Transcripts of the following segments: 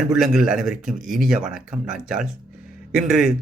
அன்புள்ளங்கள் அனைவருக்கும் இனிய வணக்கம். நான் சார்ல்ஸ் இன்று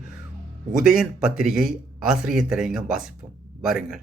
உதயன் பத்திரிகை ஆசிரியர் திரையங்கம் வாசிப்போம். வாருங்கள்.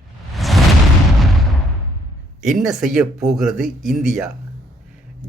என்ன செய்ய போகிறது இந்தியா?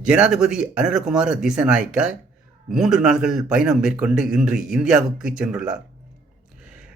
ஜனாதிபதி அனுரகுமார திசநாயக்கா மூன்று நாள்கள் பயணம் மேற்கொண்டு இன்று இந்தியாவுக்கு சென்றுள்ளார்.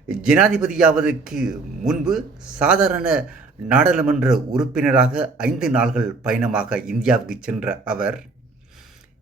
ஜனாதிபதியாவதற்கு முன்பு சாதாரண நாடாளுமன்ற உறுப்பினராக ஐந்து நாள்கள் பயணமாக இந்தியாவுக்கு சென்ற அவர்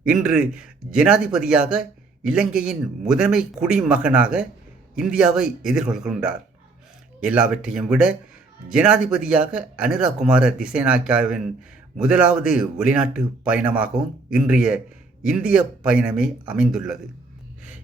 இன்று ஜனாதிபதியாக இலங்கையின் முதன்மை குடிமகனாக இந்தியாவை எதிர்கொள்கின்றார். எல்லாவற்றையும் விட ஜனாதிபதியாக அனுரா குமார திசைநாயக்காவின் முதலாவது வெளிநாட்டு பயணமாகவும் இன்றைய இந்திய பயணமே அமைந்துள்ளது.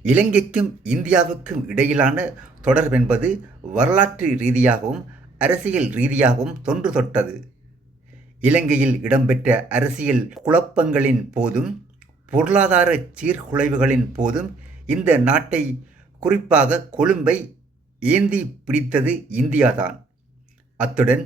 இலங்கைக்கும் இந்தியாவுக்கும் இடையிலான தொடர்பென்பது வரலாற்று ரீதியாகவும் அரசியல் ரீதியாகவும் தொன்று தொட்டது. இலங்கையில் இடம்பெற்ற அரசியல் குழப்பங்களின் போதும் பொருளாதார சீர்குலைவுகளின் போதும் இந்த நாட்டை குறிப்பாக கொழும்பை ஏந்தி பிடித்தது இந்தியாதான். அத்துடன்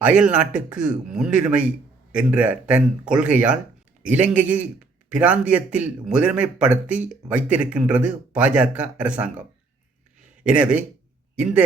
அயல் நாட்டுக்கு முன்னுரிமை என்ற தன் கொள்கையால் இலங்கையை பிராந்தியத்தில் முதன்மைப்படுத்தி வைத்திருக்கின்றது பாஜக அரசாங்கம். எனவே இந்த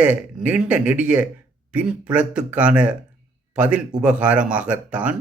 நீண்ட நெடிய பின்புலத்துக்கான பதில் உபகாரமாகத்தான்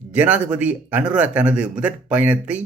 ஜனாதிபதி அனுரா தனது முதற் பயணத்தை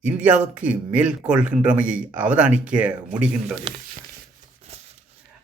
இந்தியாவுக்கு மேற்கொள்கின்றமையை அவதானிக்க முடிகின்றது.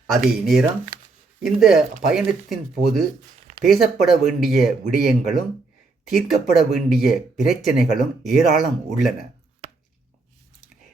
அதே நேரம் இந்த பயணத்தின் போது பேசப்பட வேண்டிய விடயங்களும் தீர்க்கப்பட வேண்டிய பிரச்சனைகளும் ஏராளம் உள்ளன.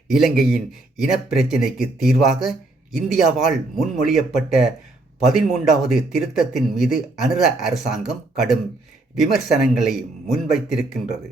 இலங்கையின் இனப்பிரச்சினைக்கு தீர்வாக இந்தியாவால் முன்மொழியப்பட்ட பதிமூன்றாவது திருத்தத்தின் மீது அனுர அரசாங்கம் கடும் விமர்சனங்களை முன்வைத்திருக்கின்றது.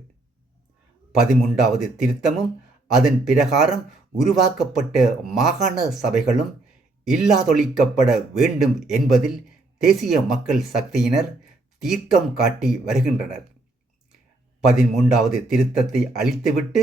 பதிமூன்றாவது திருத்தமும் அதன் பிரகாரம் உருவாக்கப்பட்ட மாகாண சபைகளும் இல்லாதொழிக்கப்பட வேண்டும் என்பதில் தேசிய மக்கள் சக்தியினர் தீர்க்கம் காட்டி வருகின்றனர். பதிமூன்றாவது திருத்தத்தை அழித்துவிட்டு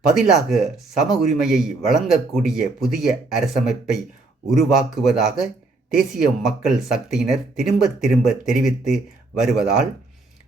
பதிலாக சம உரிமையை வழங்கக்கூடிய புதிய அரசமைப்பை உருவாக்குவதாக தேசிய மக்கள் சக்தியினர் திரும்ப திரும்ப தெரிவித்து வருவதால்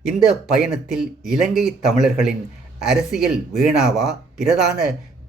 இந்த பயணத்தில் இலங்கை தமிழர்களின் அரசியல் வீணாவா? பிரதான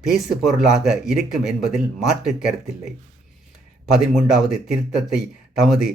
பேசு பொருளாக இருக்கும் என்பதில் மாற்று கருத்தில்லை. பதிமூன்றாவது திருத்தத்தை தமது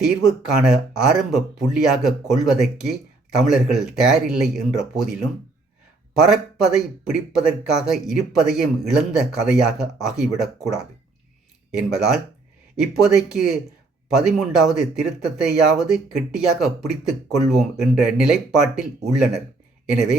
தீர்வுக்கான ஆரம்ப புள்ளியாக கொள்வதற்கே தமிழர்கள் தயாரில்லை என்ற போதிலும் பறப்பதை பிடிப்பதற்காக இருப்பதையும் இழந்த கதையாக ஆகிவிடக்கூடாது என்பதால் இப்போதைக்கு பதிமூன்றாவது திருத்தத்தையாவது கெட்டியாக பிடித்து கொள்வோம் என்ற நிலைப்பாட்டில் உள்ளனர். எனவே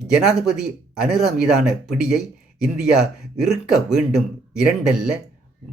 ஜனாதிபதி அனுரா மீதான பிடியை இந்தியா இருக்க வேண்டும். இரண்டல்ல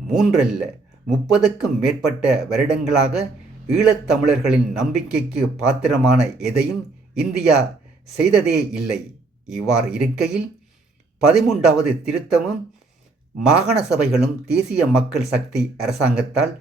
மூன்றல்ல முப்பதுக்கும் மேற்பட்ட வருடங்களாக ஈழத்தமிழர்களின் நம்பிக்கைக்கு பாத்திரமான எதையும் இந்தியா செய்ததே இல்லை. இவ்வாறு இருக்கையில் பதிமூன்றாவது திருத்தமும் மாகாண சபைகளும் தேசிய மக்கள் சக்தி அரசாங்கத்தால்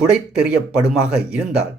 துடைத்தெறியப்படுமாக இருந்தால்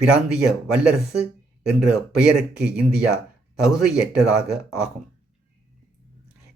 பிராந்திய வல்லரசு என்ற பெயருக்கு இந்தியா தகுதியற்றதாக ஆகும்.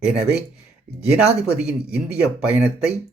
எனவே ஜனாதிபதியின் இந்திய பயணத்தை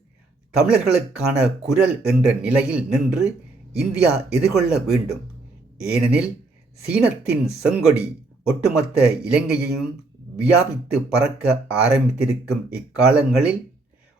தமிழர்களுக்கான குரல் என்ற நிலையில் நின்று இந்தியா எதிர்கொள்ள வேண்டும். ஏனெனில் சீனத்தின் செங்கொடி ஒட்டுமொத்த இலங்கையையும் வியாபித்து பறக்க ஆரம்பித்திருக்கும் இக்காலங்களில்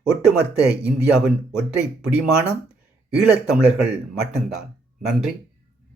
ஒட்டுமொத்த இந்தியாவின் ஒற்றை பிடிமானம் ஈழத்தமிழர்கள் மட்டும்தான். நன்றி.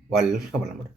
வாழ்க வளமுடன்.